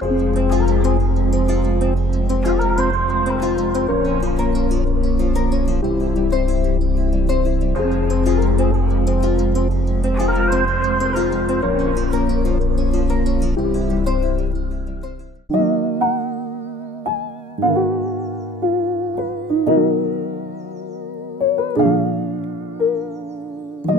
嗯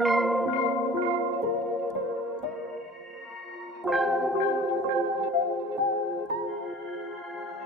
thank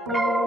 you.